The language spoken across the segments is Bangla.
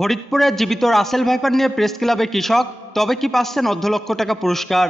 ফরিদপুরে জীবিত রাসেল ভাইপার নিয়ে প্রেস ক্লাবে কৃষক, তবে কি পাচ্ছেন অর্ধ লক্ষ টাকা পুরস্কার?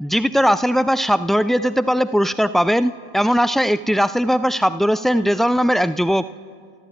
জীবিত রাসেল ভাইপার সাপ ধরে নিয়ে যেতে পারলে পুরস্কার পাবেন, এমন আশায় একটি রাসেল ভাইপার সাপ ধরেছেন রেজল নামের এক যুবক।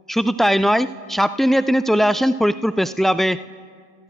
শুধু তাই নয়, সাপটি নিয়ে তিনি চলে আসেন ফরিদপুর প্রেস ক্লাবে।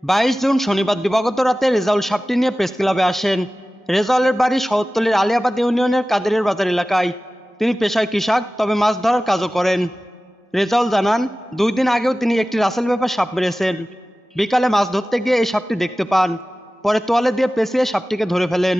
বাইশ জুন শনিবার দিবাগত রাতে রেজাউল সাপটি নিয়ে প্রেস ক্লাবে আসেন। রেজাউলের বাড়ি শহরতলির আলিয়াবাদ ইউনিয়নের কাদেরের বাজার এলাকায়। তিনি পেশায় কৃষক, তবে মাছ ধরার কাজও করেন। রেজাউল জানান, দুই দিন আগেও তিনি একটি রাসেল ব্যাপার সাপ মেরেছেন। বিকালে মাছ ধরতে গিয়ে এই সাপটি দেখতে পান। পরে তোয়ালে দিয়ে পেঁচিয়ে সাপটিকে ধরে ফেলেন।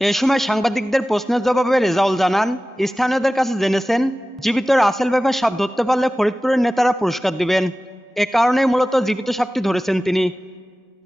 এই সময় সাংবাদিকদের প্রশ্নের জবাবে রেজাউল জানান, স্থানীয়দের কাছে জেনেছেন, জীবিত রাসেল ব্যাপার সাপ ধরতে পারলে ফরিদপুরের নেতারা পুরস্কার দিবেন। এ কারণেই মূলত জীবিত সাপটি ধরেছেন তিনি।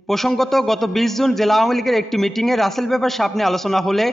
প্রসঙ্গত, গত বিশ জুন জেলা আওয়ামী লীগের একটি মিটিংয়ে রাসেল ব্যাপার সাপ নিয়ে আলোচনা হলে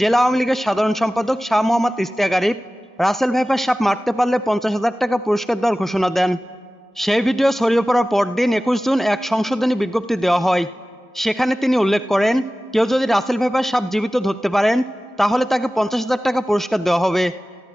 জেলা আওয়ামী লীগের সাধারণ সম্পাদক শাহ মোহাম্মদ ইস্তিয়াক আরিফ রাসেল ভাইপার সাপ মারতে পারলে পঞ্চাশ হাজার টাকা পুরস্কার দেওয়ার ঘোষণা দেন। সেই ভিডিও ছড়িয়ে পড়ার পরদিন একুশ জুন এক সংশোধনী বিজ্ঞপ্তি দেওয়া হয়। সেখানে তিনি উল্লেখ করেন, কেউ যদি রাসেল ভাইপার সাপ জীবিত ধরতে পারেন, তাহলে তাকে পঞ্চাশ হাজার টাকা পুরস্কার দেওয়া হবে।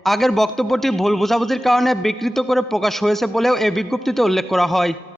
আগের বক্তব্যটি ভুল বোঝাবুঝির কারণে বিকৃত করে প্রকাশ হয়েছে বলেও এই বিজ্ঞপ্তিতে উল্লেখ করা হয়।